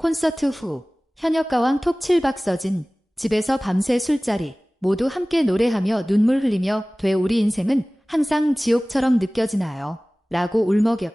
콘서트 후 현역 가왕 톱7 박서진 집에서 밤새 술자리 모두 함께 노래하며 눈물 흘리며 돼 우리 인생은 항상 지옥처럼 느껴지나요? 라고 울먹여.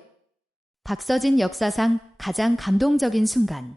박서진 역사상 가장 감동적인 순간.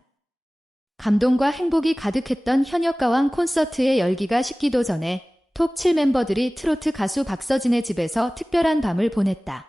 감동과 행복이 가득했던 현역 가왕 콘서트의 열기가 식기도 전에 톱7 멤버들이 트로트 가수 박서진의 집에서 특별한 밤을 보냈다.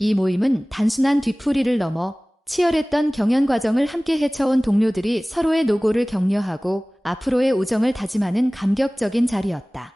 이 모임은 단순한 뒤풀이를 넘어 치열했던 경연 과정을 함께 헤쳐온 동료들이 서로의 노고를 격려하고 앞으로의 우정을 다짐하는 감격적인 자리였다.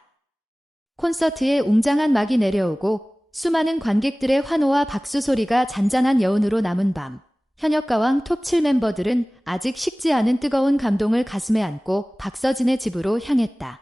콘서트에 웅장한 막이 내려오고 수많은 관객들의 환호와 박수 소리가 잔잔한 여운으로 남은 밤. 현역가왕 톱7 멤버들은 아직 식지 않은 뜨거운 감동을 가슴에 안고 박서진의 집으로 향했다.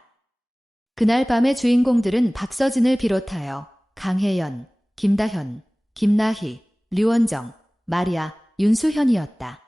그날 밤의 주인공들은 박서진을 비롯하여 강혜연, 김다현, 김나희, 류원정, 마리아, 윤수현이었다.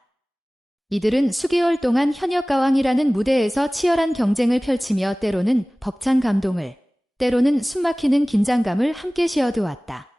이들은 수개월 동안 현역가왕이라는 무대에서 치열한 경쟁을 펼치며 때로는 벅찬 감동을, 때로는 숨막히는 긴장감을 함께 쉬어두었다.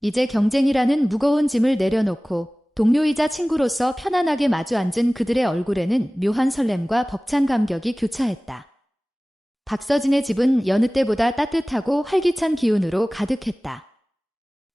이제 경쟁이라는 무거운 짐을 내려놓고 동료이자 친구로서 편안하게 마주 앉은 그들의 얼굴에는 묘한 설렘과 벅찬 감격이 교차했다. 박서진의 집은 여느 때보다 따뜻하고 활기찬 기운으로 가득했다.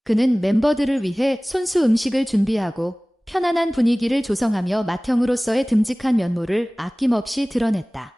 그는 멤버들을 위해 손수 음식을 준비하고 편안한 분위기를 조성하며 맏형으로서의 듬직한 면모를 아낌없이 드러냈다.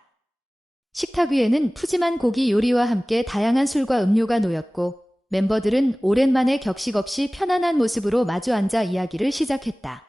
식탁 위에는 푸짐한 고기 요리와 함께 다양한 술과 음료가 놓였고 멤버들은 오랜만에 격식 없이 편안한 모습으로 마주 앉아 이야기를 시작했다.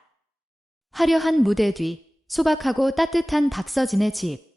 화려한 무대 뒤 소박하고 따뜻한 박서진의 집.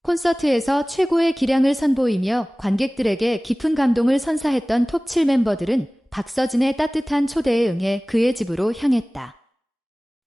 콘서트에서 최고의 기량을 선보이며 관객들에게 깊은 감동을 선사했던 톱7 멤버들은 박서진의 따뜻한 초대에 응해 그의 집으로 향했다.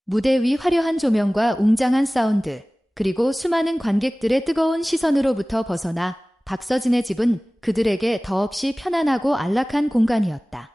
무대 위 화려한 조명과 웅장한 사운드, 그리고 수많은 관객들의 뜨거운 시선으로부터 벗어나 박서진의 집은 그들에게 더없이 편안하고 안락한 공간이었다.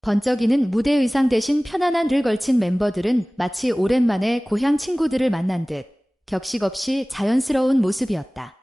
번쩍이는 무대 의상 대신 편안한 를 걸친 멤버들은 마치 오랜만에 고향 친구들을 만난 듯 격식 없이 자연스러운 모습이었다.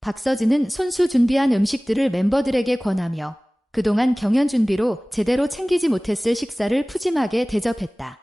박서진은 손수 준비한 음식들을 멤버들에게 권하며 그동안 경연 준비로 제대로 챙기지 못했을 식사를 푸짐하게 대접했다.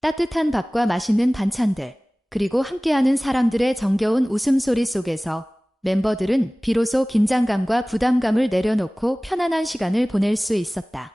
따뜻한 밥과 맛있는 반찬들, 그리고 함께하는 사람들의 정겨운 웃음소리 속에서 멤버들은 비로소 긴장감과 부담감을 내려놓고 편안한 시간을 보낼 수 있었다.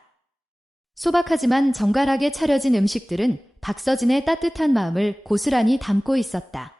소박하지만 정갈하게 차려진 음식들은 박서진의 따뜻한 마음을 고스란히 담고 있었다.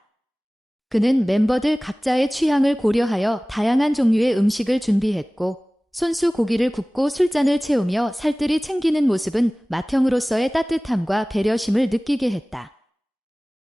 그는 멤버들 각자의 취향을 고려하여 다양한 종류의 음식을 준비했고 손수 고기를 굽고 술잔을 채우며 살뜰히 챙기는 모습은 맏형으로서의 따뜻함과 배려심을 느끼게 했다.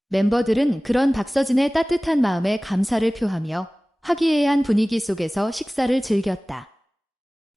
멤버들은 그런 박서진의 따뜻한 마음에 감사를 표하며 화기애애한 분위기 속에서 식사를 즐겼다.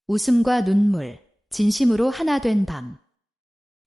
웃음과 눈물, 진심으로 하나 된 밤.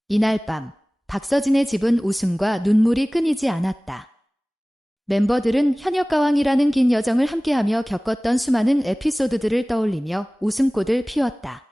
이날 밤, 박서진의 집은 웃음과 눈물이 끊이지 않았다. 멤버들은 현역가왕이라는 긴 여정을 함께하며 겪었던 수많은 에피소드들을 떠올리며 웃음꽃을 피웠다.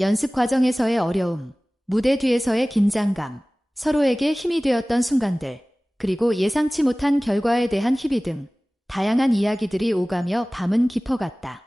연습 과정에서의 어려움, 무대 뒤에서의 긴장감, 서로에게 힘이 되었던 순간들, 그리고 예상치 못한 결과에 대한 희비 등 다양한 이야기들이 오가며 밤은 깊어갔다.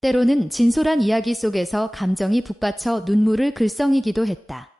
때로는 진솔한 이야기 속에서 감정이 북받쳐 눈물을 글썽이기도 했다.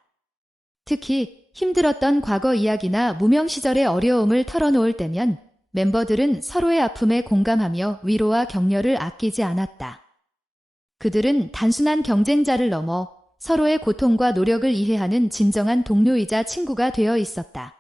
특히 힘들었던 과거 이야기나 무명 시절의 어려움을 털어놓을 때면 멤버들은 서로의 아픔에 공감하며 위로와 격려를 아끼지 않았다. 그들은 단순한 경쟁자를 넘어 서로의 고통과 노력을 이해하는 진정한 동료이자 친구가 되어 있었다.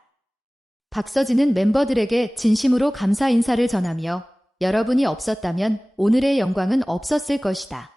박서진은 멤버들에게 진심으로 감사 인사를 전하며 여러분이 없었다면 오늘의 영광은 없었을 것이다.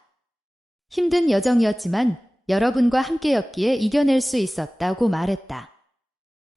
힘든 여정이었지만 여러분과 함께였기에 이겨낼 수 있었다고 말했다.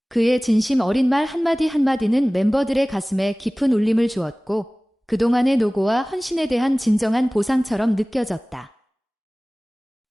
그의 진심 어린 말 한마디 한마디는 멤버들의 가슴에 깊은 울림을 주었고 그동안의 노고와 헌신에 대한 진정한 보상처럼 느껴졌다.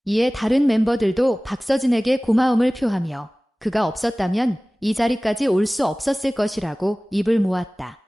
이에 다른 멤버들도 박서진에게 고마움을 표하며 그가 없었다면 이 자리까지 올 수 없었을 것이라고 입을 모았다.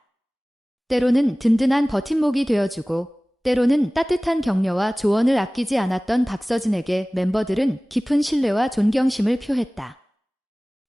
때로는 든든한 버팀목이 되어주고 때로는 따뜻한 격려와 조언을 아끼지 않았던 박서진에게 멤버들은 깊은 신뢰와 존경심을 표했다.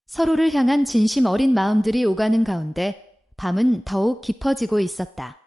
서로를 향한 진심 어린 마음들이 오가는 가운데 밤은 더욱 깊어지고 있었다.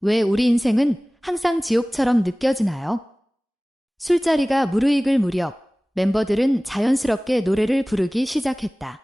왜 우리 인생은 항상 지옥처럼 느껴지나요? 술자리가 무르익을 무렵 멤버들은 자연스럽게 노래를 부르기 시작했다.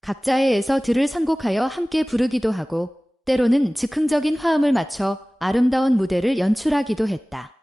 각자의 에서 들을 선곡하여 함께 부르기도 하고 때로는 즉흥적인 화음을 맞춰 아름다운 무대를 연출하기도 했다.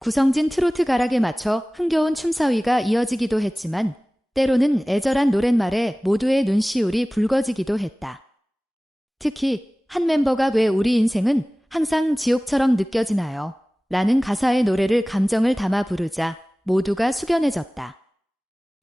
구성진 트로트 가락에 맞춰 흥겨운 춤사위가 이어지기도 했지만 때로는 애절한 노랫말에 모두의 눈시울이 붉어지기도 했다. 특히 한 멤버가 왜 우리 인생은 항상 지옥처럼 느껴지나요? 라는 가사의 노래를 감정을 담아 부르자 모두가 숙연해졌다.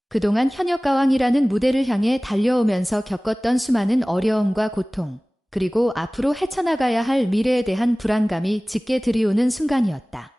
그동안 현역 가왕이라는 무대를 향해 달려오면서 겪었던 수많은 어려움과 고통, 그리고 앞으로 헤쳐나가야 할 미래에 대한 불안감이 짙게 들이오는 순간이었다.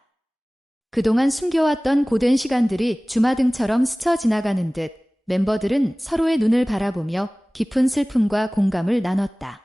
그동안 숨겨왔던 고된 시간들이 주마등처럼 스쳐 지나가는 듯 멤버들은 서로의 눈을 바라보며 깊은 슬픔과 공감을 나눴다.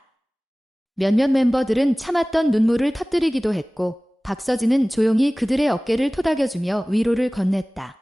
몇몇 멤버들은 참았던 눈물을 터뜨리기도 했고 박서진은 조용히 그들의 어깨를 토닥여주며 위로를 건넸다.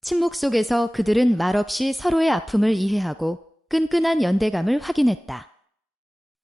침묵 속에서 그들은 말없이 서로의 아픔을 이해하고 끈끈한 연대감을 확인했다.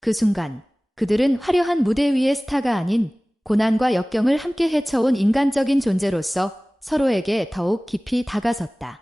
그 순간 그들은 화려한 무대 위의 스타가 아닌 고난과 역경을 함께 헤쳐온 인간적인 존재로서 서로에게 더욱 깊이 다가섰다.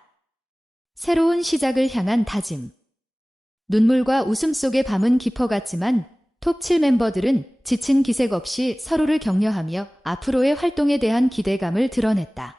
새로운 시작을 향한 다짐. 눈물과 웃음 속의 밤은 깊어갔지만 톱7 멤버들은 지친 기색 없이 서로를 격려하며 앞으로의 활동에 대한 기대감을 드러냈다.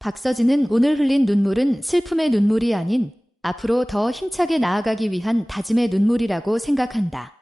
박서진은 오늘 흘린 눈물은 슬픔의 눈물이 아닌 앞으로 더 힘차게 나아가기 위한 다짐의 눈물이라고 생각한다.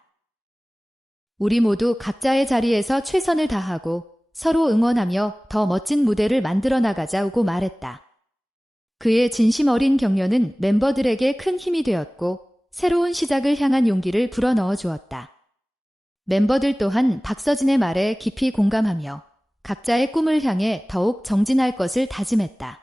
우리 모두 각자의 자리에서 최선을 다하고 서로 응원하며 더 멋진 무대를 만들어 나가자고 말했다. 그의 진심 어린 격려는 멤버들에게 큰 힘이 되었고 새로운 시작을 향한 용기를 불어넣어 주었다. 멤버들 또한 박서진의 말에 깊이 공감하며 각자의 꿈을 향해 더욱 정진할 것을 다짐했다.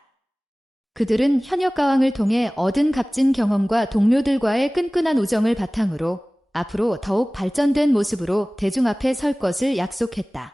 그들은 현역 가왕을 통해 얻은 값진 경험과 동료들과의 끈끈한 우정을 바탕으로 앞으로 더욱 발전된 모습으로 대중 앞에 설 것을 약속했다.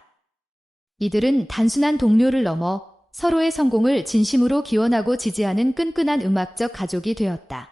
이들은 단순한 동료를 넘어 서로의 성공을 진심으로 기원하고 지지하는 끈끈한 음악적 가족이 되었다.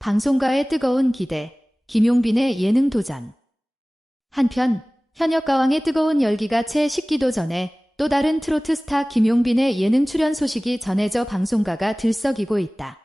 방송가의 뜨거운 기대, 김용빈의 예능 도전. 한편 현역 가왕의 뜨거운 열기가 채 식기도 전에 또 다른 트로트 스타 김용빈의 예능 출연 소식이 전해져 방송가가 들썩이고 있다.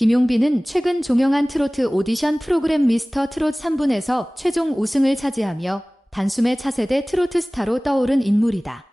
김용빈은 최근 종영한 트로트 오디션 프로그램 미스터 트롯 3분에서 최종 우승을 차지하며 단숨에 차세대 트로트 스타로 떠오른 인물이다.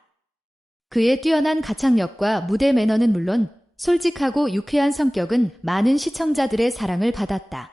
그의 뛰어난 가창력과 무대 매너는 물론 솔직하고 유쾌한 성격은 많은 시청자들의 사랑을 받았다.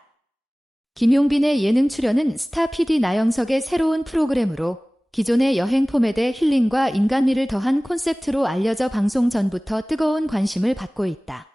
김용빈의 예능 출연은 스타 PD 나영석의 새로운 프로그램으로 기존의 여행 포맷에 힐링과 인간미를 더한 콘셉트로 알려져 방송 전부터 뜨거운 관심을 받고 있다.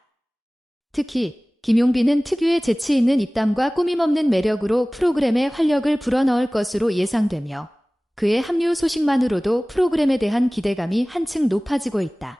특히 김용빈은 특유의 재치 있는 입담과 꾸밈없는 매력으로 프로그램에 활력을 불어넣을 것으로 예상되며 그의 합류 소식만으로도 프로그램에 대한 기대감이 한층 높아지고 있다.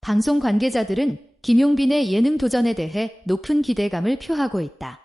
방송 관계자들은 김용빈의 예능 도전에 대해 높은 기대감을 표하고 있다.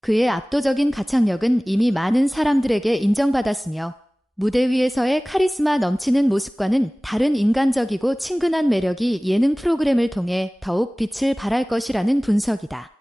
그의 압도적인 가창력은 이미 많은 사람들에게 인정받았으며 무대 위에서의 카리스마 넘치는 모습과는 다른 인간적이고 친근한 매력이 예능 프로그램을 통해 더욱 빛을 발할 것이라는 분석이다.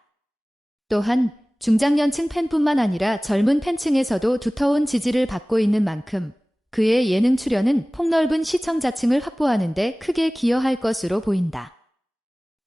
또한 중장년층 팬뿐만 아니라 젊은 팬층에서도 두터운 지지를 받고 있는 만큼 그의 예능 출연은 폭넓은 시청자층을 확보하는데 크게 기여할 것으로 보인다.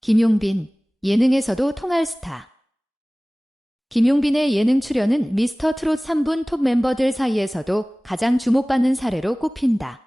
김용빈, 예능에서도 통할 스타. 김용빈의 예능 출연은 미스터 트롯 3분 톱 멤버들 사이에서도 가장 주목받는 사례로 꼽힌다.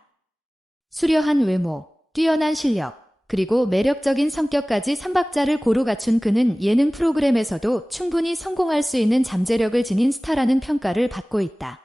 수려한 외모, 뛰어난 실력, 그리고 매력적인 성격까지 삼박자를 고루 갖춘 그는 예능 프로그램에서도 충분히 성공할 수 있는 잠재력을 지닌 스타라는 평가를 받고 있다.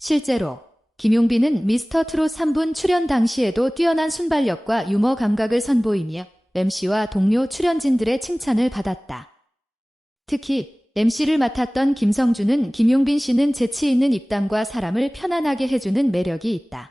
실제로 김용빈은 미스터 트롯 3분 출연 당시에도 뛰어난 순발력과 유머 감각을 선보이며 MC와 동료 출연진들의 칭찬을 받았다. 특히 MC를 맡았던 김성준은 김용빈 씨는 재치 있는 입담과 사람을 편안하게 해주는 매력이 있다.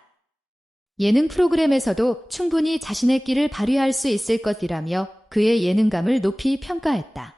예능 프로그램에서도 충분히 자신의 끼를 발휘할 수 있을 것이라며 그의 예능감을 높이 평가했다.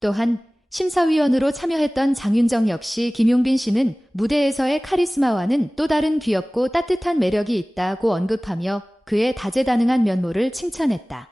또한 심사위원으로 참여했던 장윤정 역시 김용빈 씨는 무대에서의 카리스마와는 또 다른 귀엽고 따뜻한 매력이 있다고 언급하며 그의 다재다능한 면모를 칭찬했다.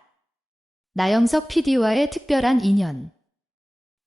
나영석 PD와의 특별한 인연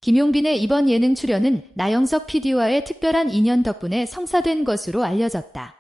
김용빈의 이번 예능 출연은 나영석 PD와의 특별한 인연 덕분에 성사된 것으로 알려졌다.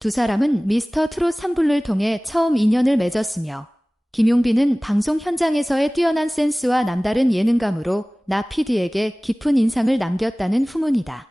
두 사람은 미스터 트롯 3불를 통해 처음 인연을 맺었으며 김용빈은 방송 현장에서의 뛰어난 센스와 남다른 예능감으로 나 PD에게 깊은 인상을 남겼다는 후문이다.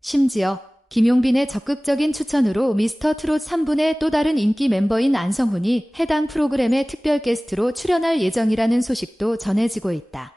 심지어 김용빈의 적극적인 추천으로 미스터 트롯 3분의 또 다른 인기 멤버인 안성훈이 해당 프로그램의 특별 게스트로 출연할 예정이라는 소식도 전해지고 있다.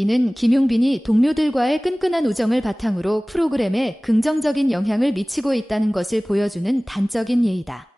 이는 김용빈이 동료들과의 끈끈한 우정을 바탕으로 프로그램에 긍정적인 영향을 미치고 있다는 것을 보여주는 단적인 예이다.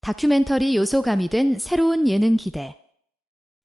다큐멘터리 요소 가미된 새로운 예능 기대.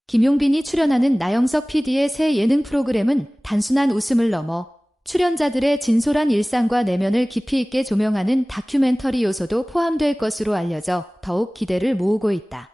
김용빈이 출연하는 나영석 PD의 새 예능 프로그램은 단순한 웃음을 넘어 출연자들의 진솔한 일상과 내면을 깊이 있게 조명하는 다큐멘터리 요소도 포함될 것으로 알려져 더욱 기대를 모으고 있다.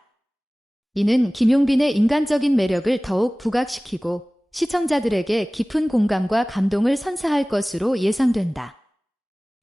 이는 김용빈의 인간적인 매력을 더욱 부각시키고 시청자들에게 깊은 공감과 감동을 선사할 것으로 예상된다.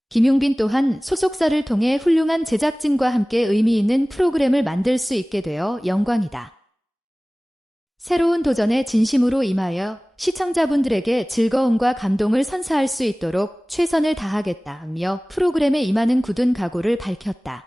김용빈 또한 소속사를 통해 훌륭한 제작진과 함께 의미 있는 프로그램을 만들 수 있게 되어 영광이다. 새로운 도전에 진심으로 임하여 시청자분들에게 즐거움과 감동을 선사할 수 있도록 최선을 다하겠다며 프로그램에 임하는 굳은 각오를 밝혔다.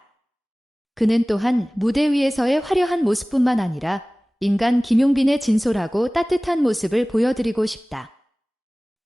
그는 또한 무대 위에서의 화려한 모습뿐만 아니라 인간 김용빈의 진솔하고 따뜻한 모습을 보여드리고 싶다.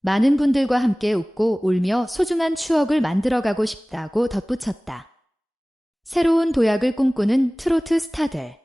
많은 분들과 함께 웃고 울며 소중한 추억을 만들어가고 싶다고 덧붙였다. 새로운 도약을 꿈꾸는 트로트 스타들.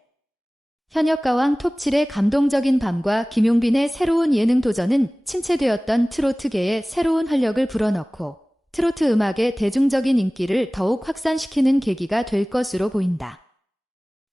현역가왕 톱7의 감동적인 밤과 김용빈의 새로운 예능 도전은 침체되었던 트로트계에 새로운 활력을 불어넣고 트로트 음악의 대중적인 인기를 더욱 확산시키는 계기가 될 것으로 보인다.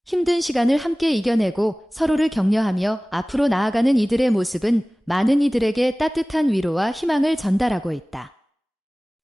힘든 시간을 함께 이겨내고 서로를 격려하며 앞으로 나아가는 이들의 모습은 많은 이들에게 따뜻한 위로와 희망을 전달하고 있다.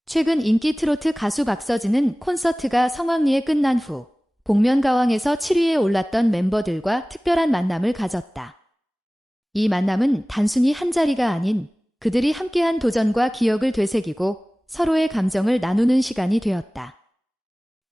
최근 인기 트로트 가수 박서진은 콘서트가 성황리에 끝난 후 복면가왕에서 7위에 올랐던 멤버들과 특별한 만남을 가졌다. 이 만남은 단순히 한 자리가 아닌 그들이 함께한 도전과 기억을 되새기고 서로의 감정을 나누는 시간이 되었다.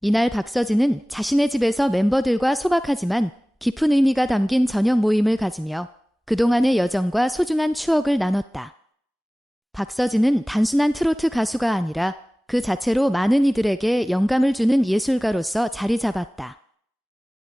이날 박서진은 자신의 집에서 멤버들과 소박하지만 깊은 의미가 담긴 저녁 모임을 가지며 그동안의 여정과 소중한 추억을 나눴다. 박서진은 단순한 트로트 가수가 아니라 그 자체로 많은 이들에게 영감을 주는 예술가로서 자리 잡았다.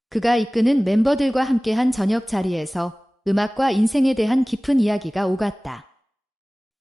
그가 이끄는 멤버들과 함께한 저녁 자리에서 음악과 인생에 대한 깊은 이야기가 오갔다.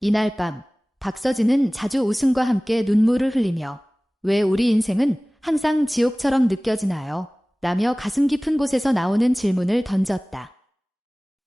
이날 밤 박서진은 자주 웃음과 함께 눈물을 흘리며 왜 우리 인생은 항상 지옥처럼 느껴지나요? 라며 가슴 깊은 곳에서 나오는 질문을 던졌다.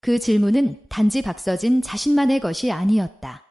그 질문은 단지 박서진 자신만의 것이 아니었다.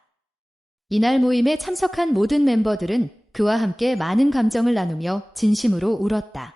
이날 모임에 참석한 모든 멤버들은 그와 함께 많은 감정을 나누며 진심으로 울었다.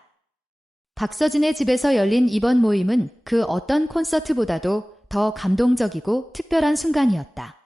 박서진의 집에서 열린 이번 모임은 그 어떤 콘서트보다도 더 감동적이고 특별한 순간이었다.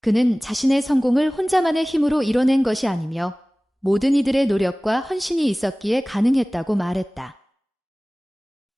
그는 자신의 성공을 혼자만의 힘으로 이뤄낸 것이 아니며 모든 이들의 노력과 헌신이 있었기에 가능했다고 말했다.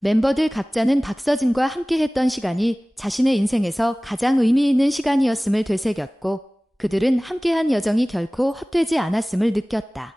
멤버들 각자는 박서진과 함께 했던 시간이 자신의 인생에서 가장 의미 있는 시간이었음을 되새겼고 그들은 함께한 여정이 결코 헛되지 않았음을 느꼈다.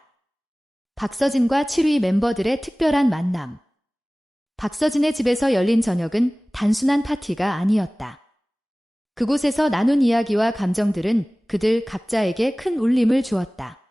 박서진과 7위 멤버들의 특별한 만남. 박서진의 집에서 열린 저녁은 단순한 파티가 아니었다. 그곳에서 나눈 이야기와 감정들은 그들 각자에게 큰 울림을 주었다.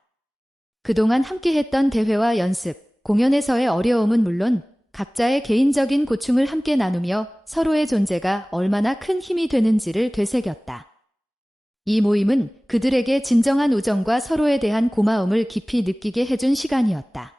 그동안 함께했던 대회와 연습, 공연에서의 어려움은 물론 각자의 개인적인 고충을 함께 나누며 서로의 존재가 얼마나 큰 힘이 되는지를 되새겼다. 이 모임은 그들에게 진정한 우정과 서로에 대한 고마움을 깊이 느끼게 해준 시간이었다.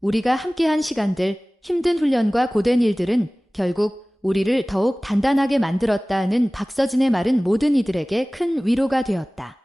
우리가 함께한 시간들, 힘든 훈련과 고된 일들은 결국 우리를 더욱 단단하게 만들었다는 박서진의 말은 모든 이들에게 큰 위로가 되었다.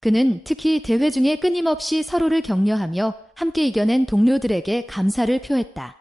그는 특히 대회 중에 끊임없이 서로를 격려하며 함께 이겨낸 동료들에게 감사를 표했다.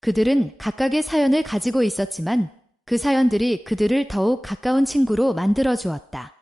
그들은 각각의 사연을 가지고 있었지만 그 사연들이 그들을 더욱 가까운 친구로 만들어 주었다.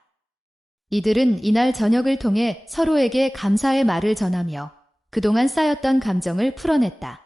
이들은 이날 저녁을 통해 서로에게 감사의 말을 전하며 그동안 쌓였던 감정을 풀어냈다.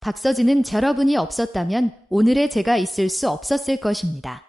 박서진은 여러분이 없었다면 오늘의 제가 있을 수 없었을 것입니다.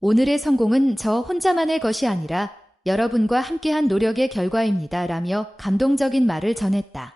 오늘의 성공은 저 혼자만의 것이 아니라 여러분과 함께한 노력의 결과입니다. 라며 감동적인 말을 전했다.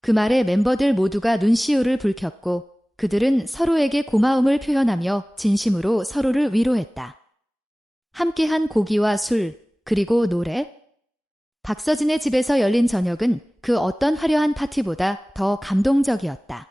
그 말에 멤버들 모두가 눈시울을 붉혔고 그들은 서로에게 고마움을 표현하며 진심으로 서로를 위로했다. 함께한 고기와 술, 그리고 노래? 박서진의 집에서 열린 저녁은 그 어떤 화려한 파티보다 더 감동적이었다.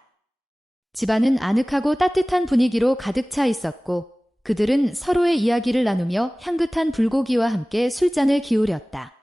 집안은 아늑하고 따뜻한 분위기로 가득 차 있었고 그들은 서로의 이야기를 나누며 향긋한 불고기와 함께 술잔을 기울였다.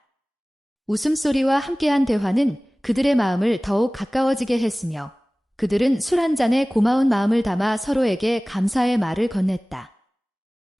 웃음소리와 함께한 대화는 그들의 마음을 더욱 가까워지게 했으며 그들은 술 한 잔에 고마운 마음을 담아 서로에게 감사의 말을 건넸다.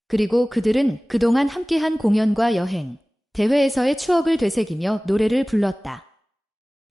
그리고 그들은 그동안 함께한 공연과 여행, 대회에서의 추억을 되새기며 노래를 불렀다.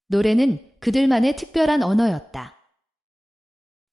노래는 그들만의 특별한 언어였다.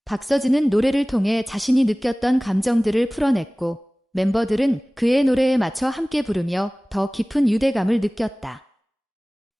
박서진은 노래를 통해 자신이 느꼈던 감정들을 풀어냈고 멤버들은 그의 노래에 맞춰 함께 부르며 더 깊은 유대감을 느꼈다.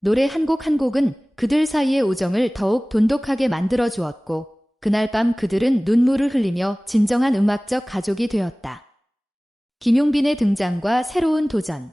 노래 한곡한 곡은 그들 사이의 우정을 더욱 돈독하게 만들어 주었고 그날 밤 그들은 눈물을 흘리며 진정한 음악적 가족이 되었다. 김용빈의 등장과 새로운 도전.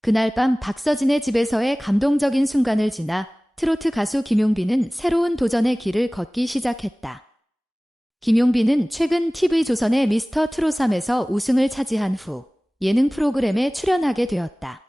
그날 밤 박서진의 집에서의 감동적인 순간을 지나 트로트 가수 김용빈은 새로운 도전의 길을 걷기 시작했다. 김용빈은 최근 TV조선의 미스터 트롯3에서 우승을 차지한 후 예능 프로그램에 출연하게 되었다.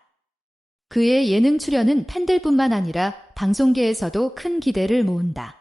그의 예능 출연은 팬들뿐만 아니라 방송계에서도 큰 기대를 모은다.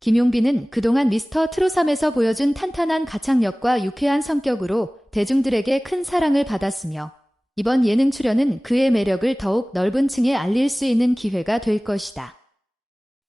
김용빈은 그동안 미스터 트롯3에서 보여준 탄탄한 가창력과 유쾌한 성격으로 대중들에게 큰 사랑을 받았으며 이번 예능 출연은 그의 매력을 더욱 넓은 층에 알릴 수 있는 기회가 될 것이다.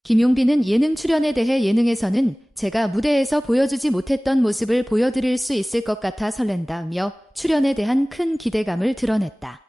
김용빈은 예능 출연에 대해 예능에서는 제가 무대에서 보여주지 못했던 모습을 보여드릴 수 있을 것 같아 설렌다며 출연에 대한 큰 기대감을 드러냈다.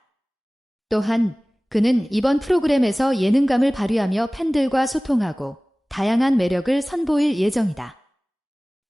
또한 그는 이번 프로그램에서 예능감을 발휘하며 팬들과 소통하고 다양한 매력을 선보일 예정이다.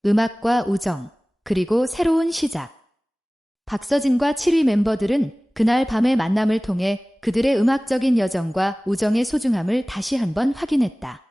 음악과 우정, 그리고 새로운 시작. 박서진과 7위 멤버들은 그날 밤의 만남을 통해 그들의 음악적인 여정과 우정의 소중함을 다시 한번 확인했다.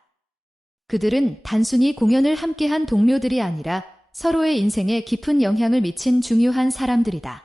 그들은 단순히 공연을 함께한 동료들이 아니라 서로의 인생에 깊은 영향을 미친 중요한 사람들이다.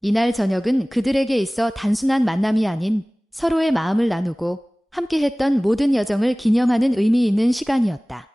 이날 저녁은 그들에게 있어 단순한 만남이 아닌 서로의 마음을 나누고 함께했던 모든 여정을 기념하는 의미 있는 시간이었다.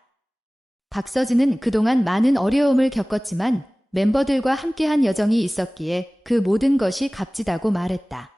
박서진은 그동안 많은 어려움을 겪었지만 멤버들과 함께한 여정이 있었기에 그 모든 것이 값지다고 말했다.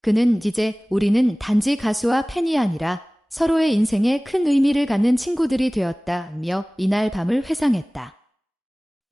그는 이제 우리는 단지 가수와 팬이 아니라 서로의 인생에 큰 의미를 갖는 친구들이 되었다며 이날 밤을 회상했다.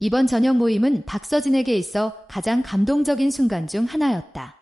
이번 저녁 모임은 박서진에게 있어 가장 감동적인 순간 중 하나였다.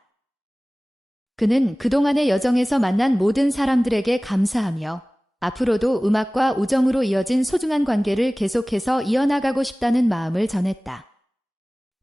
그는 그동안의 여정에서 만난 모든 사람들에게 감사하며 앞으로도 음악과 우정으로 이어진 소중한 관계를 계속해서 이어나가고 싶다는 마음을 전했다.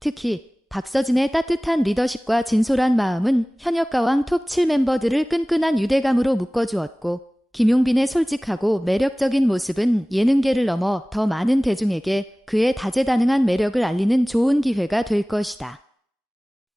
특히 박서진의 따뜻한 리더십과 진솔한 마음은 현역가왕 톱7 멤버들을 끈끈한 유대감으로 묶어주었고 김용빈의 솔직하고 매력적인 모습은 예능계를 넘어 더 많은 대중에게 그의 다재다능한 매력을 알리는 좋은 기회가 될 것이다.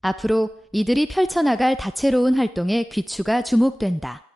앞으로 이들이 펼쳐나갈 다채로운 활동에 귀추가 주목된다.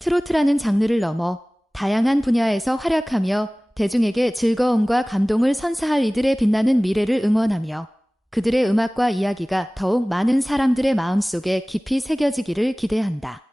트로트라는 장르를 넘어 다양한 분야에서 활약하며 대중에게 즐거움과 감동을 선사할 이들의 빛나는 미래를 응원하며 그들의 음악과 이야기가 더욱 많은 사람들의 마음속에 깊이 새겨지기를 기대한다.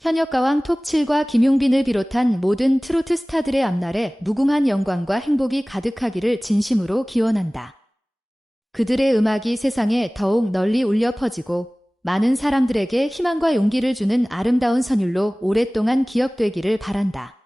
현역 가왕 톱7과 김용빈을 비롯한 모든 트로트 스타들의 앞날에 무궁한 영광과 행복이 가득하기를 진심으로 기원한다. 그들의 음악이 세상에 더욱 널리 울려 퍼지고 많은 사람들에게 희망과 용기를 주는 아름다운 선율로 오랫동안 기억되기를 바란다.